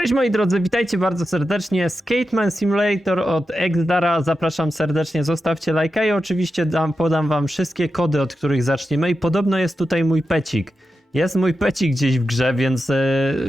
Cześć moi drodzy, witajcie bardzo serdecznie. Skateman Simulator od Xdara. Zapraszam serdecznie, zostawcie lajka i oczywiście dam, podam wam wszystkie kody, od których zaczniemy. I podobno jest tutaj mój pecik. Jest mój pecik gdzieś w grze, więc. e,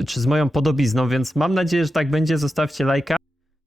czy z moją podobizną, więc mam nadzieję, że tak będzie. Zostawcie lajka.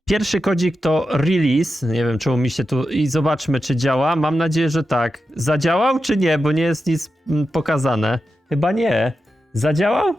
Pierwszy kodzik to release. Nie wiem, czemu mi się tu. I zobaczmy, czy działa. Mam nadzieję, że tak. Zadziałał, czy nie? Bo nie jest nic mm, pokazane. Chyba nie. Zadziałał?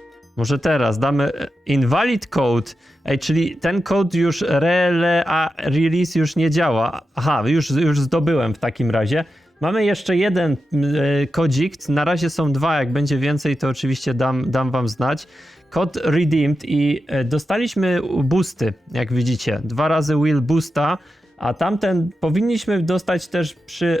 Może teraz damy e, invalid code. Ej, czyli ten kod już rele, a release już nie działa. Aha, już, już zdobyłem w takim razie. Mamy jeszcze jeden mm, e, kodzik. Na razie są dwa. Jak będzie więcej, to oczywiście dam, dam wam znać. Kod redeemed i e, dostaliśmy boosty, jak widzicie. Dwa razy will boosta, a tamten powinniśmy dostać też przy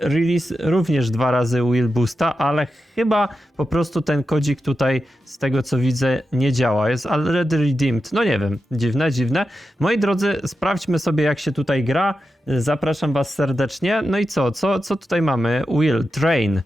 release również dwa razy will boosta, ale chyba po prostu ten kodzik tutaj z tego co widzę nie działa. Jest already redeemed. No nie wiem, dziwne, dziwne. Moi drodzy, sprawdźmy sobie jak się tutaj gra. Zapraszam was serdecznie. No i co? Co, co tutaj mamy? Will, train.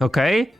Okej.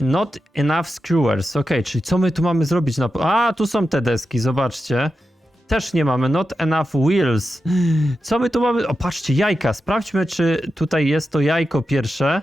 Not enough screwers. Okej, czyli co my tu mamy zrobić? Na... A, tu są te deski, zobaczcie. Też nie mamy. Not enough wheels. Co my tu mamy? O, patrzcie, jajka. Sprawdźmy, czy tutaj jest to jajko pierwsze.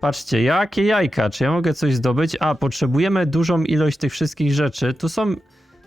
Patrzcie, jakie jajka. Czy ja mogę coś zdobyć? A, potrzebujemy dużą ilość tych wszystkich rzeczy. Tu są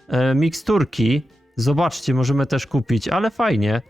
e, miksturki. Zobaczcie, możemy też kupić, ale fajnie.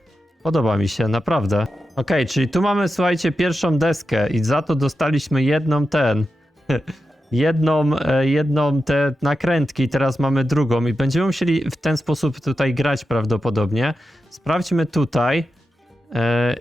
Podoba mi się, naprawdę. Okej, czyli tu mamy, słuchajcie, pierwszą deskę i za to dostaliśmy jedną ten jedną, e, jedną te nakrętki, teraz mamy drugą i będziemy musieli w ten sposób tutaj grać prawdopodobnie. Sprawdźmy tutaj. E,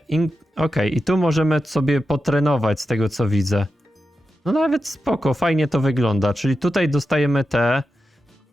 Okej, i tu możemy sobie potrenować z tego co widzę. No nawet spoko, fajnie to wygląda. Czyli tutaj dostajemy te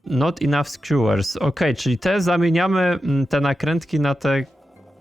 not enough screwers. Okej, czyli te zamieniamy mm, te nakrętki na te,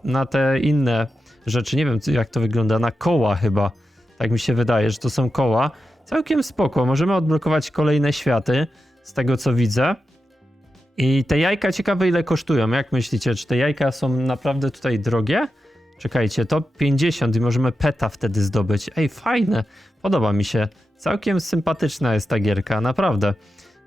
na te inne rzeczy. Nie wiem jak to wygląda, na koła chyba. Tak mi się wydaje, że to są koła. Całkiem spoko. Możemy odblokować kolejne światy, z tego co widzę. I te jajka ciekawe ile kosztują. Jak myślicie, czy te jajka są naprawdę tutaj drogie? Czekajcie, to 50 i możemy peta wtedy zdobyć. Ej, fajne. Podoba mi się. Całkiem sympatyczna jest ta gierka, naprawdę.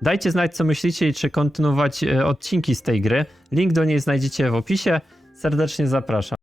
Dajcie znać, co myślicie i czy kontynuować e, odcinki z tej gry. Link do niej znajdziecie w opisie. Serdecznie zapraszam.